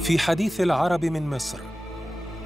في حديث العرب من مصر.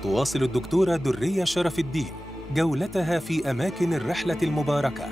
تواصل الدكتورة درية شرف الدين جولتها في أماكن الرحلة المباركة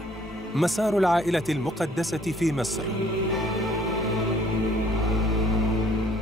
مسار العائلة المقدسة في مصر.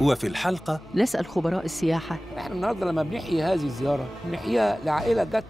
وفي الحلقة نسأل خبراء السياحة. إحنا النهارده لما بنحيي هذه الزيارة بنحييها لعائلة جت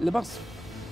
لمصر.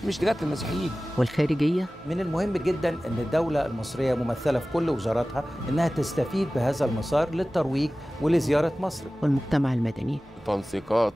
مش جت للمسيحيين والخارجية؟ من المهم جدا إن الدولة المصرية ممثلة في كل وزاراتها إنها تستفيد بهذا المسار للترويج ولزيارة مصر. والمجتمع المدني؟ تنسيقات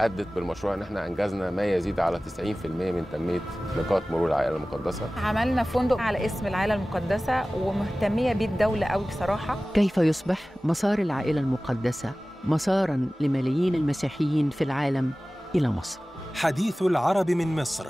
أدت بالمشروع إن إحنا أنجزنا ما يزيد على 90% من تنمية نقاط مرور العائلة المقدسة. عملنا فندق على اسم العائلة المقدسة ومهتمية بيه الدولة قوي بصراحة. كيف يصبح مسار العائلة المقدسة مساراً لملايين المسيحيين في العالم إلى مصر؟ حديث العرب من مصر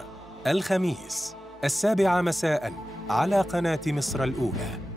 الخميس السابعة مساء على قناة مصر الأولى.